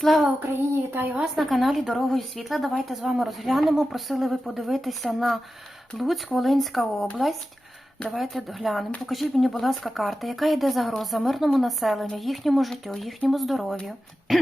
Слава Україні! Вітаю вас на каналі Дорогою світла. Давайте з вами розглянемо. Просили ви подивитися на Луцьк, Волинська область. Давайте глянемо. Покажіть мені, будь ласка, карта, яка йде загроза мирному населенню, їхньому життю, їхньому здоров'ю.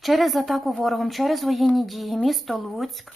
через атаку ворогом, через воєнні дії, місто Луцьк.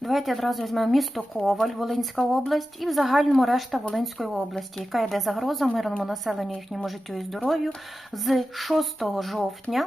Давайте одразу візьмемо місто Коваль, Волинська область, і в загальному решта Волинської області, яка йде загроза мирному населенню, їхньому життю і здоров'ю з 6 жовтня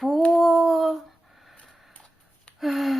по. е,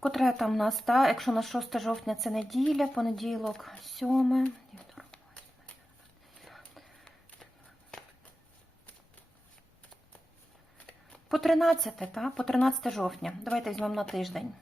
Котре там у нас, та? якщо на 6 жовтня це неділя, понеділок, 7. По 13, та? по 13 жовтня. Давайте візьмемо на тиждень.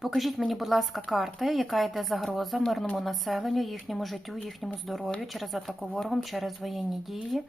Покажіть мені, будь ласка, карти, яка йде загроза мирному населенню, їхньому життю, їхньому здоров'ю через атаку ворогом, через воєнні дії.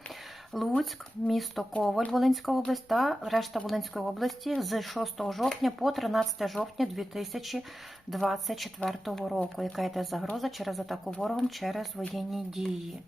Луцьк, місто Коваль, Волинська область та решта Волинської області з 6 жовтня по 13 жовтня 2024 року. Яка йде загроза через атаку ворогом, через воєнні дії.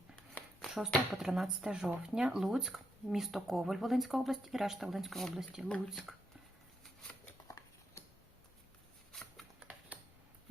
6 по 13 жовтня. Луцьк, місто Коваль, Волинська область і решта Волинської області. Луцьк.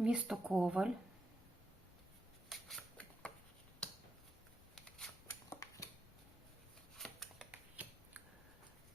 Місто Коваль.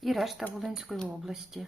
І решта Волинської області.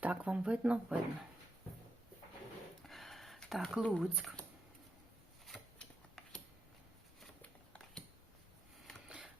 Так, вам видно? Видно. Так, Луцьк.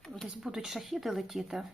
Десь будуть шахіди летіти.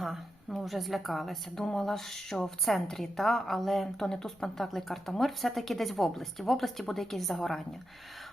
Ага, ну вже злякалася. Думала, що в центрі, та, але то не туз Пентаклей карта мир, все-таки десь в області. В області буде якесь загорання.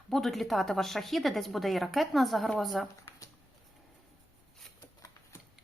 Будуть літати ваші шахіди, десь буде і ракетна загроза.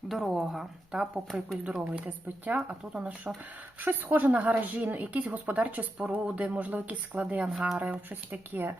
Дорога, та, попри якусь дорогу йде збиття, а тут нас що? Щось схоже на гаражі, ну, якісь господарчі споруди, можливо, якісь склади, ангари, щось таке.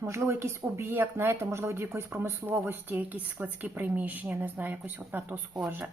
Можливо, якийсь об'єкт, знаєте, можливо, до якоїсь промисловості, якісь складські приміщення, не знаю, якось от на то схоже.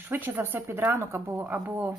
Швидше за все під ранок або, або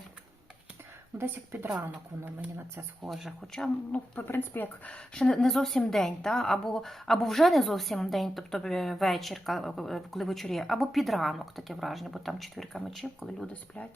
десь як під ранок воно мені на це схоже. Хоча, ну, в принципі, як ще не- зовсім день, та? або, або вже не зовсім день, тобто е, вечір, е, коли вечоріє, або під ранок таке враження, бо там четвірка мечів, коли люди сплять.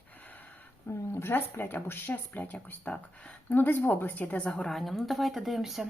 Вже сплять або ще сплять, якось так. Ну, десь в області йде загорання. Ну, давайте дивимося.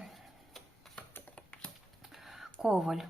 Коваль.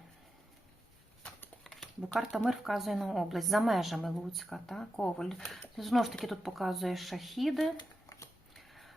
Бо карта мир вказує на область за межами Луцька. Та? Коваль. Знову ж таки, тут показує шахіди.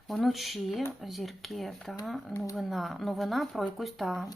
Вночі зірки та новина. Новина про якусь та.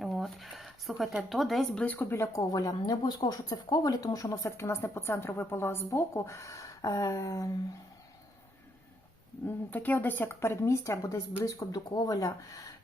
От. Слухайте, то десь близько біля Коваля. Не обов'язково, що це в Ковалі, тому що воно все-таки в нас не по центру випало а збоку. Е, Таке десь як передмістя або десь близько до Коваля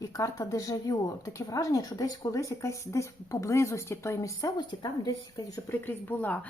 і карта дежавю. Таке враження, що десь колись якась десь поблизості тої місцевості, там десь якась вже прикрість була.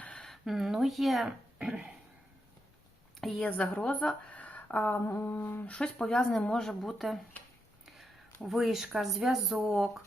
Ну, є, є загроза. А, Щось пов'язане може бути вишка, зв'язок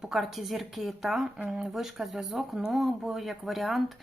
по карті зірки, та вишка, зв'язок, ну або як варіант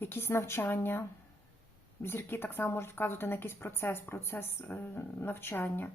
якісь навчання. Зірки так само можуть вказувати на якийсь процес, процес е, навчання.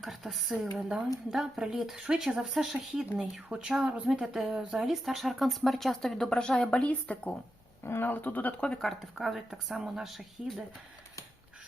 Карта сили, да? Да, приліт. Швидше за все шахідний. Хоча, розумієте, взагалі старший аркан смерть часто відображає балістику. Ну, Але тут додаткові карти вказують так само на шахіди.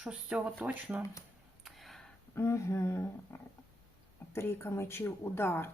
Що з цього точно? Угу. Трійка мечів, удар.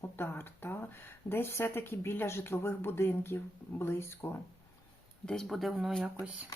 Удар, так. Десь все-таки біля житлових будинків близько. Десь буде воно якось.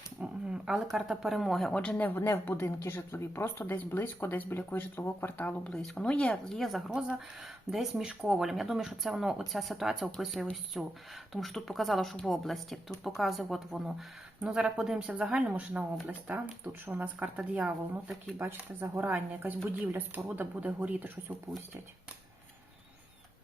Але карта перемоги. Отже, не в, не в будинки житлові, просто десь близько, десь біля якогось житлового кварталу близько. Ну, є, є загроза десь між ковалем. Я думаю, що це воно, оця ситуація описує ось цю. Тому що тут показало, що в області. Тут показує, от воно. Ну, зараз подивимося в загальному ще на область. Так? Тут що у нас карта дьявол. Ну, такі, бачите, загорання, якась будівля, споруда буде горіти, щось опустять.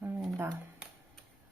М, Да.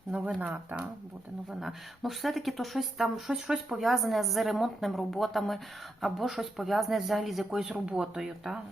Новина, так, буде новина. Ну, все-таки то щось там, щось, щось пов'язане з ремонтними роботами, або щось пов'язане взагалі з якоюсь роботою, так,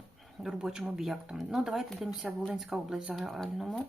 робочим об'єктом. Ну, давайте дивимося Волинська область загальному.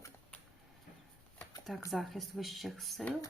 Так, захист вищих сил.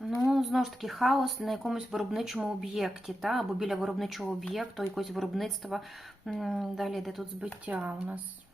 Ну, знову ж таки, хаос на якомусь виробничому об'єкті, та? або біля виробничого об'єкту, якогось виробництва. Далі йде тут збиття у нас.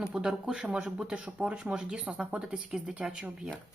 Ну, по ще може бути, що поруч може дійсно знаходитись якийсь дитячий об'єкт.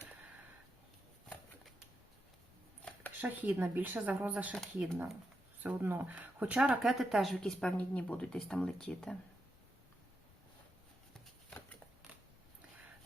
Шахідна, більше загроза шахідна. Все одно. Хоча ракети теж в якісь певні дні будуть десь там летіти.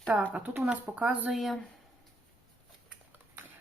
Так, а тут у нас показує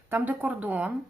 там, де кордон.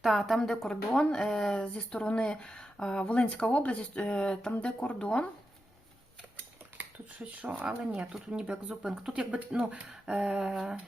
Так, там, де кордон, е, зі сторони Волинська область, е, там, де кордон. Тут щось що, але ні, тут ніби як зупинка. Тут якби, ну, е,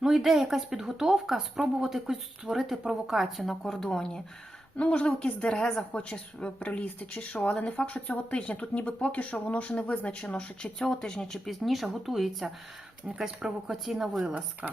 ну, йде якась підготовка, спробувати якусь створити провокацію на кордоні. Ну, можливо, якийсь дерге захоче е, прилізти, чи що, але не факт, що цього тижня. Тут ніби поки що воно ще не визначено, що чи цього тижня, чи пізніше готується якась провокаційна вилазка.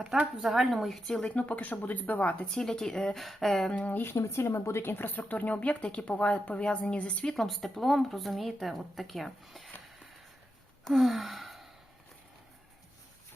А так, в загальному їх цілить, ну поки що будуть збивати. Цілять, е, е, їхніми цілями будуть інфраструктурні об'єкти, які пов'язані зі світлом, з теплом, розумієте, от таке.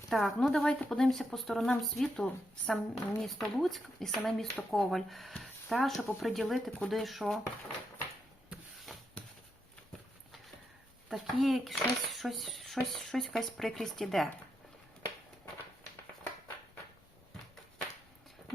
Так, ну давайте подивимося по сторонам світу, сам місто Луцьк і саме місто Коваль, та, щоб оприділити, куди що. Такі щось, щось, щось, щось якась прикрість іде.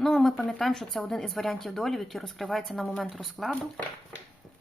Ну, ми пам'ятаємо, що це один із варіантів долі, який розкривається на момент розкладу,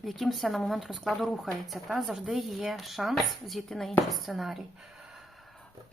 яким все на момент розкладу рухається. Та завжди є шанс зійти на інший сценарій.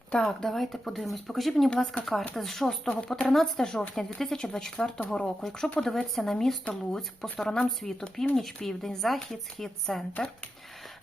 Так, давайте подивимось. Покажіть мені, будь ласка, карти з 6 по 13 жовтня 2024 року. Якщо подивитися на місто Луцьк по сторонам світу, північ, південь, захід, схід, центр.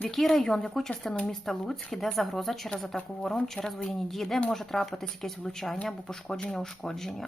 В який район, в яку частину міста Луцьк іде загроза через атаку ворогом, через воєнні дії, де може трапитись якесь влучання або пошкодження, ушкодження.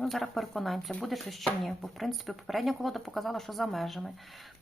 Ну, зараз переконаємося, буде щось чи ні. Бо, в принципі, попередня колода показала, що за межами.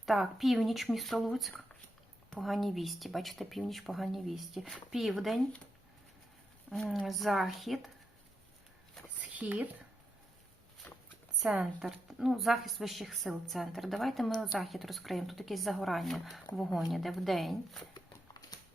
Так, північ, місто Луцьк. Погані вісті. Бачите, північ, погані вісті. Південь, захід, схід, центр. Ну, захист вищих сил, центр. Давайте ми захід розкриємо. Тут якесь загорання, вогонь іде в день.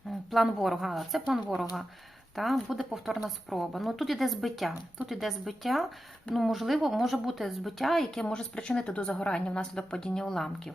М, План ворога. Це план ворога. Та, буде повторна спроба. Ну тут іде збиття. Тут іде збиття. Ну, можливо, може бути збиття, яке може спричинити до загорання внаслідок падіння уламків.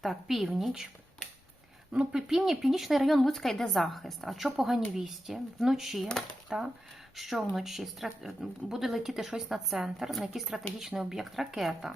Так, північ. Ну, півні, північний район Луцька йде захист. А що погані вісті? Вночі, та? що вночі? Стра- Буде летіти щось на центр, на якийсь стратегічний об'єкт, ракета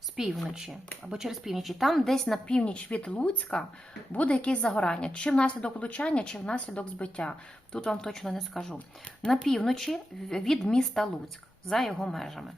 з півночі або через північі. Там десь на північ від Луцька буде якесь загорання, чи внаслідок влучання, чи внаслідок збиття. Тут вам точно не скажу. На півночі від міста Луцьк, за його межами.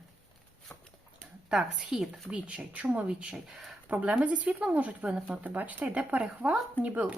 Так, схід, відчай. Чому відчай? Проблеми зі світлом можуть виникнути. Бачите, йде перехват, ніби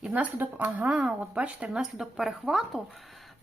і внаслідок, ага, от бачите, внаслідок перехвату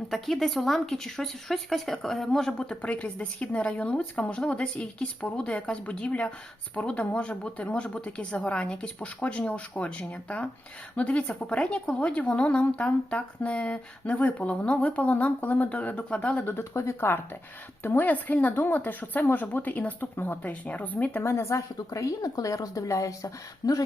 такі десь уламки чи щось, щось якась е, може бути прикрість, десь східний район Луцька, можливо, десь якісь споруди, якась будівля, споруда може бути, може бути якесь загорання, якесь пошкодження, ушкодження. Та? Ну, дивіться, в попередній колоді воно нам там так не, не випало. Воно випало нам, коли ми докладали додаткові карти. Тому я схильна думати, що це може бути і наступного тижня. Розумієте, мене захід України, коли я роздивляюся, дуже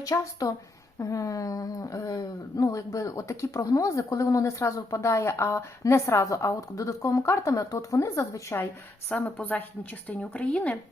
часто. М, е, Ну, якби от такі прогнози, коли воно не сразу впадає, а не сразу, а от додатковими картами, то от вони зазвичай саме по західній частині України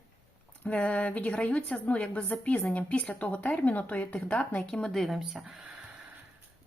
е, відіграються ну, якби з запізненням після того терміну, то є тих дат, на які ми дивимося.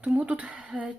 Тому тут е,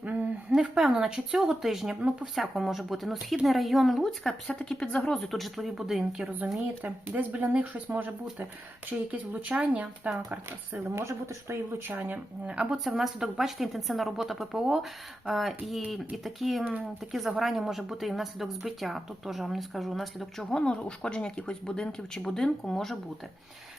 не впевнена, чи цього тижня, ну по-всякому може бути. Ну, східний район Луцька все-таки під загрозою. Тут житлові будинки, розумієте? Десь біля них щось може бути. Чи якесь влучання, та карта сили, може бути, що то і влучання. Або це внаслідок, бачите, інтенсивна робота ППО, е, і, і такі, такі загорання може бути і внаслідок збиття. Тут теж вам не скажу, внаслідок чого, ну ушкодження якихось будинків чи будинку може бути.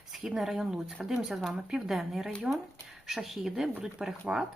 Східний район Луцька. Дивимося з вами. Південний район, шахіди, будуть перехват.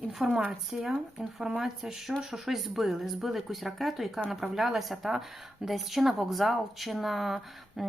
Інформація, інформація, що, що щось збили. Збили якусь ракету, яка направлялася та, десь чи на вокзал, чи на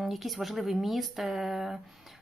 якийсь важливий міст, е,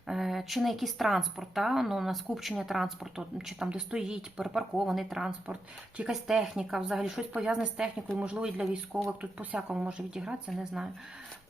е, чи на якийсь транспорт, та, ну, на скупчення транспорту, чи там, де стоїть перепаркований транспорт, чи якась техніка, взагалі щось пов'язане з технікою, можливо, і для військових. Тут по-всякому може відігратися, не знаю.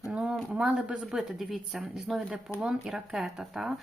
Ну, мали би збити, дивіться, знову йде полон і ракета. Та?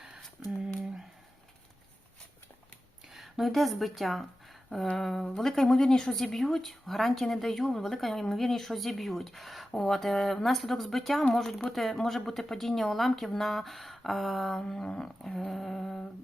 Ну йде збиття. Е, Велика ймовірність, що зіб'ють, гарантії не даю, велика ймовірність, що зіб'ють. От, е, внаслідок збиття можуть бути, може бути падіння уламків на, е,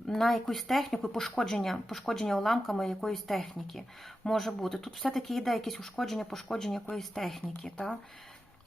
на якусь техніку, пошкодження, пошкодження уламками якоїсь техніки. Може бути. Тут все-таки йде якесь ушкодження, пошкодження якоїсь техніки. Та?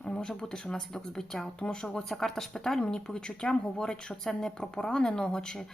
Може бути, що внаслідок збиття. Тому що оця карта шпиталь мені по відчуттям говорить, що це не про пораненого чи,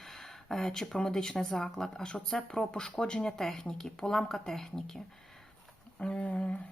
чи про медичний заклад, а що це про пошкодження техніки, поламка техніки.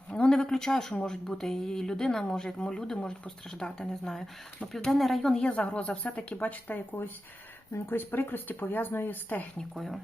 Ну, не виключаю, що можуть бути і людина може, люди можуть постраждати, не знаю. Ну, Південний район є загроза, все-таки, бачите, якоїсь, якоїсь прикрості пов'язаної з технікою.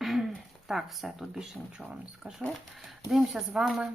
Так, все, тут більше нічого вам не скажу. Дивимося з вами.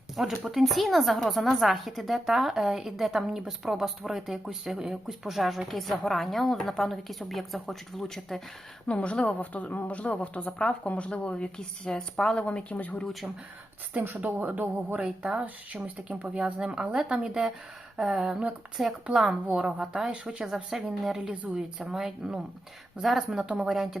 Отже, потенційна загроза на захід іде та е, іде там ніби спроба створити якусь е, якусь пожежу, якесь загорання. Напевно, в якийсь об'єкт захочуть влучити. Ну можливо, в авто, можливо, в автозаправку, можливо, в якийсь спаливом, паливом, якимось горючим, з тим, що довго довго горить, та з чимось таким пов'язаним. Але там іде е, ну як це як план ворога, та і швидше за все він не реалізується. Має, ну зараз ми на тому варіанті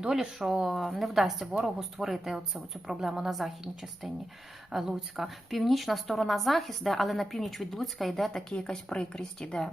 долі, що не вдасться ворогу створити оцю, цю проблему на західній частині. Е, Луцька. Північна сторона захист, де, але на північ від Луцька йде такі якась прикрість, іде.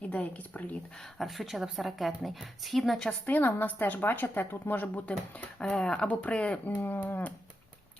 Іде якийсь приліт, а швидше за все ракетний. Східна частина в нас теж, бачите, тут може бути е, або при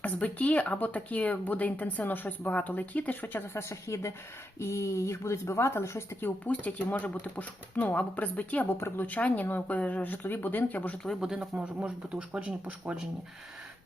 м, збитті, або такі буде інтенсивно щось багато летіти, швидше за все шахіди, і їх будуть збивати, але щось таке упустять, і може бути пош... ну, або при збитті, або при влучанні, ну, житлові будинки, або житловий будинок можуть бути ушкоджені, пошкоджені.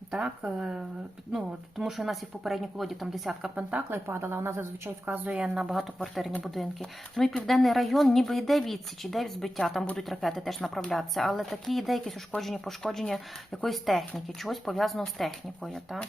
Так, е, ну, тому що у нас і в попередній колоді там десятка пентаклей падала, вона зазвичай вказує на багатоквартирні будинки. Ну і південний район ніби йде відсіч, іде збиття, там будуть ракети теж направлятися, але такі йде якісь ушкодження, пошкодження якоїсь техніки, чогось пов'язаного з технікою. Так?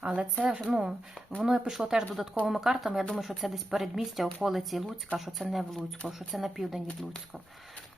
Але це ну, воно пішло теж додатковими картами. Я думаю, що це десь передмістя околиці Луцька, що це не в Луцьку, що це на південь від Луцька.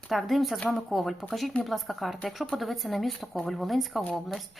Так, дивимося з вами Коваль. Покажіть мені, будь ласка, карти. Якщо подивитися на місто Коваль, Волинська область,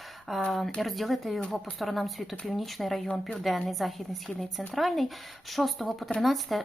і розділити його по сторонам світу, північний район, південний, західний, східний, центральний, з 6 по 13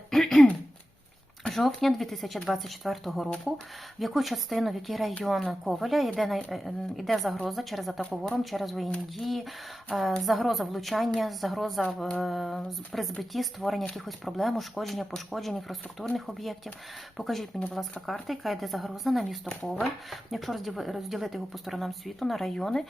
жовтня 2024 року, в яку частину, в який район Коваля йде, е, йде загроза через атаку вором, через воєнні дії, е, загроза влучання, загроза е, при збитті, створення якихось проблем, ушкодження, пошкодження інфраструктурних об'єктів. Покажіть мені, будь ласка, карти, яка йде загроза на місто Коваль, якщо розділи- розділити його по сторонам світу на райони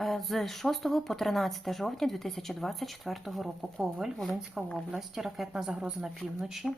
е, з 6 по 13 жовтня 2024 року. Коваль, Волинська область, ракетна загроза на півночі.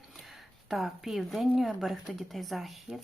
Так, південь, берегти дітей захід,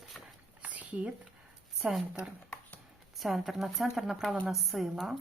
схід, центр. Центр. На центр направлена сила.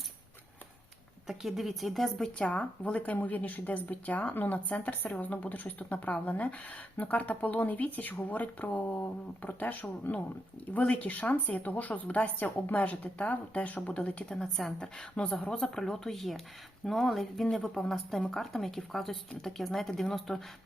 Такі, дивіться, йде збиття, велика ймовірність, йде збиття. Ну, на центр серйозно буде щось тут направлене. Ну, карта полон і відсіч говорить про, про те, що ну, великі шанси є того, що вдасться обмежити та, те, що буде летіти на центр. Ну, загроза прольоту є. Ну, але він не випав нас тими картами, які вказують таке, знаєте,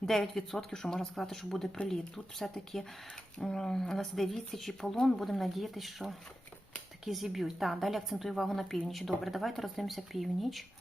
99%, що можна сказати, що буде приліт. Тут все-таки у нас іде відсіч і полон, будемо надіятися, що такі зіб'ють. Так, далі акцентую увагу на північ. Добре, давайте роздивимося північ.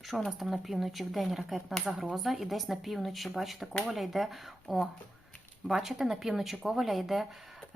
Що у нас там на півночі? В день ракетна загроза. І десь на півночі, бачите, коваля йде. О, бачите, на півночі коваля йде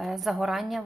е, загорання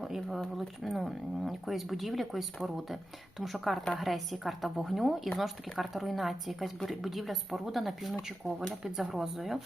ну, якоїсь будівлі, якоїсь споруди. Тому що карта агресії, карта вогню і знову ж таки карта руйнації. Якась будівля, споруда на півночі коваля під загрозою.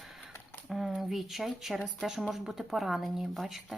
Відчай через те, що можуть бути поранені. Бачите?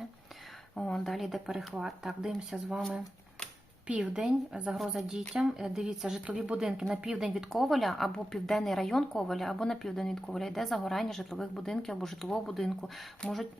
О, далі йде перехват. Так, дивимося з вами. Південь, загроза дітям. Е, Дивіться, житлові будинки на південь від Коваля, або південний район Коваля, або на південь від Коваля йде загорання житлових будинків або житлового будинку. Можуть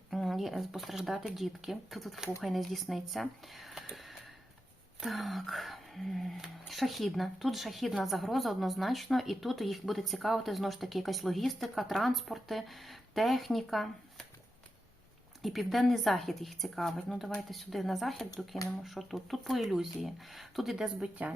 постраждати дітки. Тут хай не здійсниться. Так. Шахідна. Тут шахідна загроза однозначно, і тут їх буде цікавити знову ж таки якась логістика, транспорти, техніка. І південний захід їх цікавить. Ну, давайте сюди на захід докинемо, що тут. Тут по ілюзії, тут іде збиття.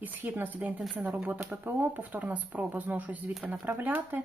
І схід у іде інтенсивна робота ППО, повторна спроба знову щось звідти направляти.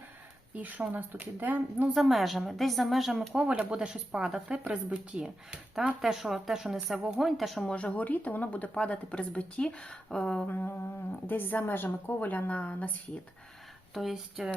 І що у нас тут іде? Ну, за межами. Десь за межами коваля буде щось падати при збитті. Та? Те, що, те, що несе вогонь, те, що може горіти, воно буде падати при збитті ем, десь за межами коваля на, на схід. Тобто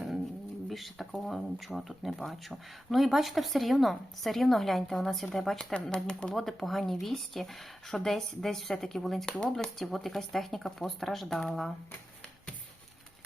більше такого нічого тут не бачу. Ну і бачите, все рівно, все рівно гляньте, у нас іде, бачите, на дні колоди погані вісті, що десь, десь все-таки в Волинській області от якась техніка постраждала.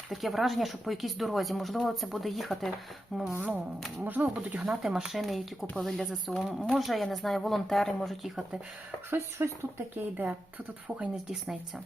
Таке враження, що по якійсь дорозі, можливо, це буде їхати, ну, можливо, будуть гнати машини, які купили для ЗСУ. Може, я не знаю, волонтери можуть їхати. Щось, щось тут таке йде. Тут, тут фу, хай не здійсниться.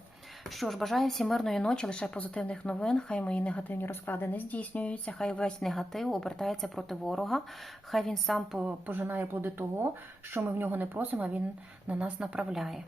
Що ж, бажаю всім мирної ночі, лише позитивних новин. Хай мої негативні розклади не здійснюються, хай весь негатив обертається проти ворога, хай він сам пожинає плоди того, що ми в нього не просимо, а він на нас направляє.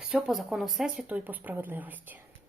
Все по закону Всесвіту і по справедливості.